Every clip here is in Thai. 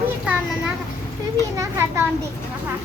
นะคะตอนเด็กนะคะ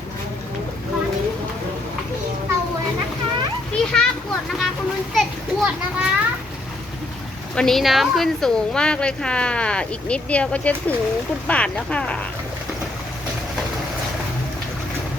ตอนนี้พี่โตแล้วนะคะ พี่ห้าขวบนะคะคุณนุ่นเจ็ดขวบนะคะ วันนี้น้ำขึ้นสูงมากเลยค่ะ อีกนิดเดียวก็จะถึงฟุตบาทแล้วค่ะ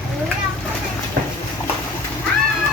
เฮ้ยเอาเข้าไปอ้าว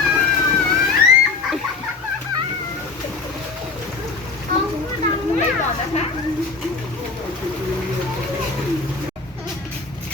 เอาผู้ดังมาก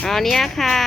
เอาเนี้ยค่ะ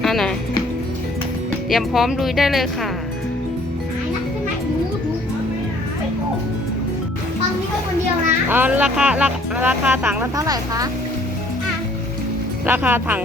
เอาไหนเตรียมพร้อมลุยได้เลยค่ะหายนะใช่ไหมหนูหนูไม่ถูกตอนนี้ก็คนเดียวนะเอาราคาราราคาถังละเท่าไหร่คะอะราคาถัง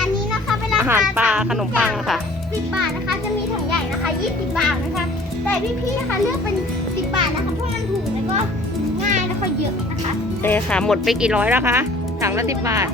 อันนี้นะคะเป็นราอาคาหารปลาขนมปังอะค่ะ สิบบาทนะคะ จะมีถังใหญ่นะคะยี่สิบบาทนะคะ แต่พี่ๆนะคะเลือกเป็นสิบบาทนะคะเพราะมันถูกแล้วก็ง่ายแล้วก็เยอะนะคะเด้ค่ะ หมดไปกี่ร้อยแล้วคะ ถังละสิบบาท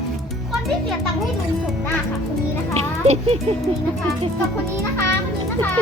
คนที่เสียตังค์ให้ลุงสุดหน้าค่ะคนนี้นะคะคนนี้นะคะกับคนนี้นะคะคนนี้นะคะ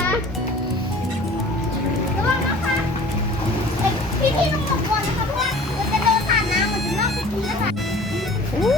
ระวังนะคะพี่ๆต้องหลบก่อนนะคะเพราะว่าเราจะโดนสาดน้ำเหมือนจะนอกเมื่อกี้นะคะอู้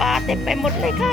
ปลาเต็มไปหมดเลยค่ะ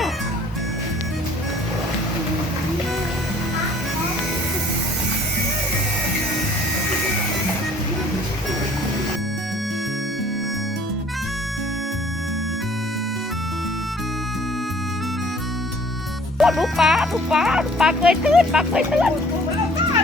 โอ้ดูปลาดูปลาดูปลาเคยตื้นปลาเคยตื้น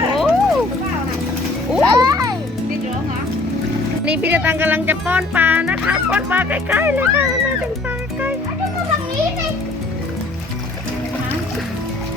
โอ้โอ้เฮ้ยนี่พี่ตะตังกำลังจะป้อนปลานะคะ ป้อนปลาใกล้ๆเลยค่ะมาถึงปลาใกล้เอาดูฝั่งนี้สิ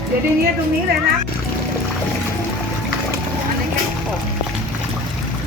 เดี๋ยวดีนี้ตรงนี้เลยนะ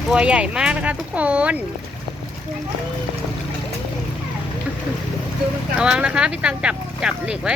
ตัวใหญ่มากนะคะทุกคนระวังนะคะ พี่ตังจับจับเหล็กไว้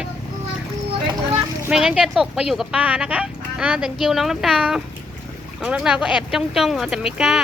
ไม่งั้นจะตกไปอยู่กับปลานะคะ อ่าแต่กิวน้องน้ำดาว น้องน้ำดาวก็แอบจ้องจ้องๆเอาแต่ไม่กล้า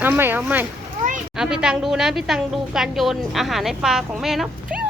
เอาใหม่เอาใหม่เฮ้ยเอาพี่ตังดูนะ พี่ตังดูการโยนอาหารในปลาของแม่เนาะฟิว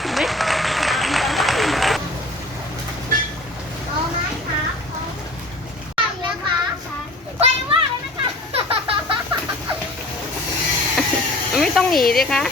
เห็นไหมเอาไหมคะเอานะคะไปว่างนะคะไม่ต้องหนีเลยคะ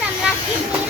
สำหรับคลิปนี้